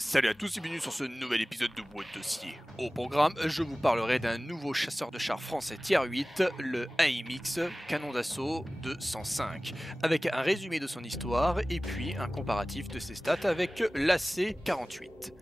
Salut à tous et bienvenue sur ce nouvel épisode de Boîte Dossier. Au programme, je vous parlerai d'un nouveau chasseur de chars français tier 8, le AMX Canon d'assaut de 105, avec un résumé de son histoire et puis un comparatif de ses stats avec l'AC-48.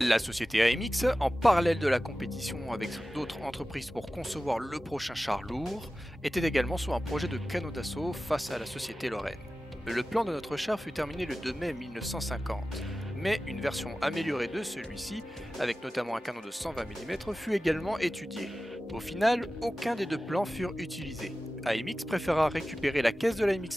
La société AMX, en parallèle de la compétition avec d'autres entreprises pour concevoir le prochain char lourd, était également sur un projet de canon d'assaut face à la société Lorraine. Le plan de notre char fut terminé le 2 mai 1950 mais une version améliorée de celui-ci, avec notamment un canon de 120 mm, fut également étudiée. Au final, aucun des deux plans furent utilisés. AMX préféra récupérer la caisse de l'AMX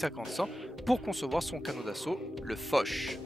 50 pour concevoir son canon d'assaut, le Foch.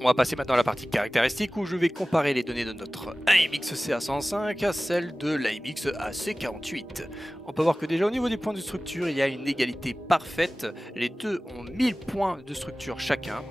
On va passer maintenant à la partie caractéristique où je vais comparer les données de notre AMX CA105 à celles de l'AMX AC48. On peut voir que déjà au niveau des points de structure, il y a une égalité parfaite. Les deux ont 1000 points de structure chacun.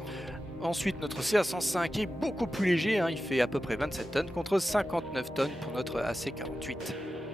Ensuite, notre CA105 est beaucoup plus léger, hein. il fait à peu près 27 tonnes contre 59 tonnes pour notre AC48.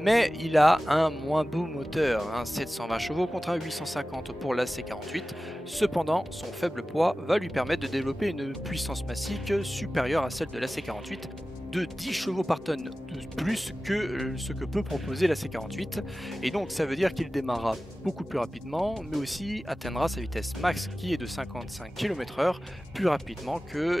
Mais il a un moins beau moteur, un 720 chevaux contre un 850 pour l'AC48. Cependant, son faible poids va lui permettre de développer une puissance massique supérieure à celle de l'AC48 de 10 chevaux par tonne de plus que euh, ce que peut proposer la C48 et donc ça veut dire qu'il démarrera beaucoup plus rapidement mais aussi atteindra sa vitesse max qui est de 55 km/h plus rapidement que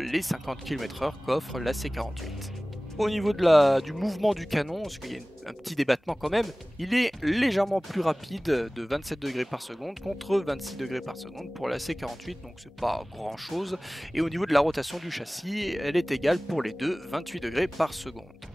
les 50 km/h qu'offre la C48. Au niveau du mouvement du canon, parce qu'il y a un petit débattement quand même, il est légèrement plus rapide de 27 degrés par seconde contre 26 degrés par seconde pour la C48, donc c'est pas grand chose. Et au niveau de la rotation du châssis, elle est égale pour les deux, 28 degrés par seconde.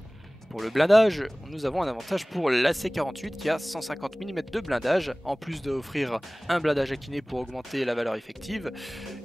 Pour le blindage, nous avons un avantage pour l'AC48 qui a 150 mm de blindage, en plus d'offrir un blindage acquiné pour augmenter la valeur effective.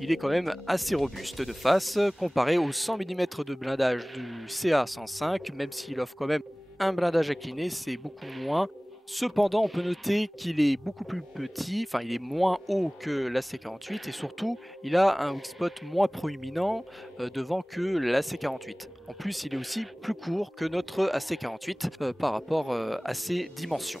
Il est quand même assez robuste de face comparé aux 100 mm de blindage du CA105, même s'il offre quand même un blindage acquiné, c'est beaucoup moins. Cependant, on peut noter qu'il est beaucoup plus petit, enfin il est moins haut que l'AC48 et surtout il a un weak spot moins proéminent euh, devant que l'AC48. En plus, il est aussi plus court que notre AC48 euh, par rapport euh, à ses dimensions.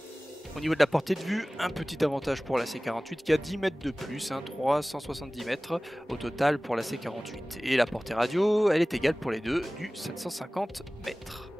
Au niveau de la portée de vue, un petit avantage pour la C48 qui a 10 mètres de plus, 370 mètres au total pour la C48. Et la portée radio, elle est égale pour les deux du 750 mètres.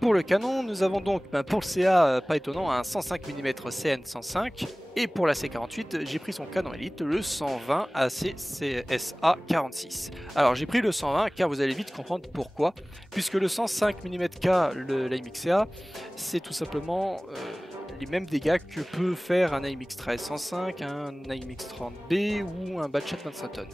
Pour le canon, nous avons donc ben, pour le CA, euh, pas étonnant, un 105 mm CN105. Et pour la C48, j'ai pris son canon élite, le 120 ACCSA 46. Alors j'ai pris le 120 car vous allez vite comprendre pourquoi. Puisque le 105 mm K, le, l'AMXA, c'est tout simplement... Euh, les mêmes dégâts que peut faire un AMX 1305, un AMX 30B ou un Batchat 25 tonnes.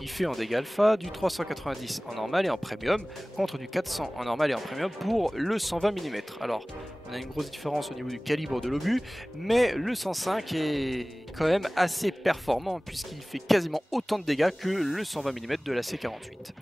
Il fait en dégâts alpha du 390 en normal et en premium contre du 400 en normal et en premium pour le 120 mm. Alors on a une grosse différence au niveau du calibre de l'obus, mais le 105 est quand même assez performant puisqu'il fait quasiment autant de dégâts que le 120 mm de la C48.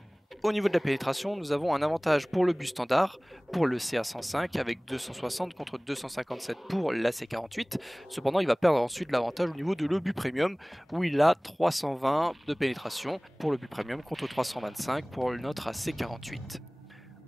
Au niveau de la pénétration, nous avons un avantage pour le bus standard, pour le CA105 avec 260 contre 257 pour l'AC48. Cependant, il va perdre ensuite l'avantage au niveau de l'obus premium où il a 320 de pénétration pour l'obus premium contre 325 pour notre AC48.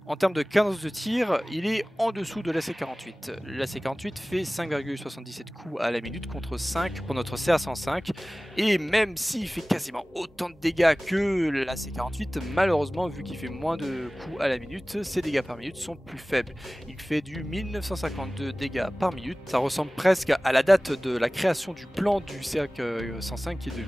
En termes de cadence de tir, il est en dessous de l'AC48. L'AC48 fait 5,77 coups à la minute contre 5 pour notre CA105. Et même s'il fait quasiment autant de dégâts que l'AC48, malheureusement, vu qu'il fait moins de coups à la minute, ses dégâts par minute sont plus faibles. Il fait du 1952 dégâts par minute. Ça ressemble presque à la date de la création du plan du CA105 qui est de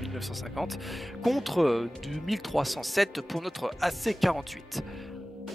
1950, contre du 1307 pour notre AC48.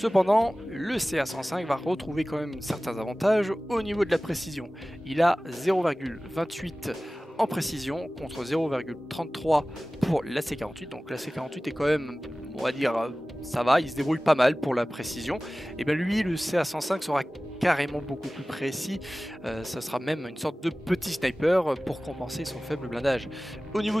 Cependant, le CA105 va retrouver quand même certains avantages au niveau de la précision. Il a 0,28 en précision contre 0,33 pour la C48. Donc la C48 est quand même, on va dire, ça va, il se débrouille pas mal pour la précision. Et bien lui, le CA105 sera carrément beaucoup plus précis. Euh, ça sera même une sorte de petit sniper pour compenser son faible blindage. Au niveau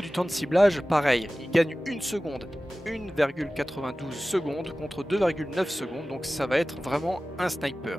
du temps de ciblage, pareil, il gagne une seconde, 1,92 secondes contre 2,9 secondes, donc ça va être vraiment un sniper.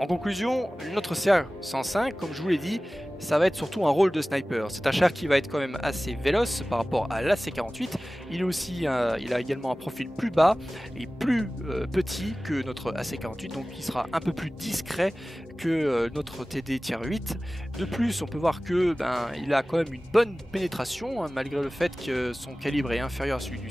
En conclusion, notre CA105, comme je vous l'ai dit, ça va être surtout un rôle de sniper. C'est un char qui va être quand même assez véloce par rapport à l'AC-48. Il, aussi il a également un profil plus bas et plus euh, petit que notre AC-48, donc il sera un peu plus discret que euh, notre TD tier 8. De plus, on peut voir que ben, il a quand même une bonne pénétration, hein, malgré le fait que son calibre est inférieur à celui du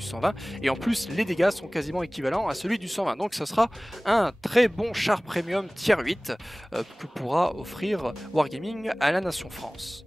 120. Et en plus, les dégâts sont quasiment équivalents à celui du 120. Donc ça sera un très bon char premium tier 8 euh, que pourra offrir Wargaming à la nation France.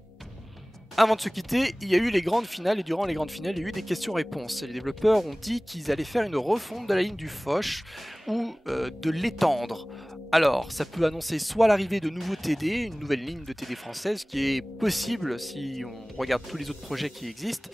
Avant de se quitter, il y a eu les grandes finales et durant les grandes finales, il y a eu des questions-réponses. Les développeurs ont dit qu'ils allaient faire une refonte de la ligne du Foch ou euh, de l'étendre. Alors, ça peut annoncer soit l'arrivée de nouveaux TD, une nouvelle ligne de TD française, qui est possible si on regarde tous les autres projets qui existent,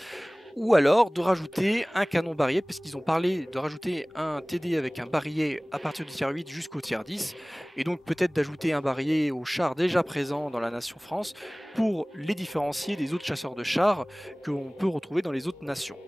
ou alors de rajouter un canon barillet, puisqu'ils ont parlé de rajouter un TD avec un barillet à partir du tier 8 jusqu'au tier 10, et donc peut-être d'ajouter un barillet aux chars déjà présents dans la nation France pour les différencier des autres chasseurs de chars qu'on peut retrouver dans les autres nations.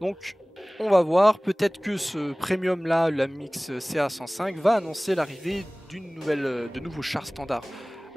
Donc on va voir, peut-être que ce premium là, la Mix CA105, va annoncer l'arrivée d'une nouvelle, de nouveaux chars standards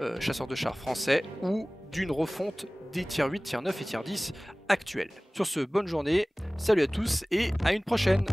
euh, chasseurs de chars français ou d'une refonte des tiers 8, tiers 9 et tiers 10 actuels. Sur ce, bonne journée, salut à tous et à une prochaine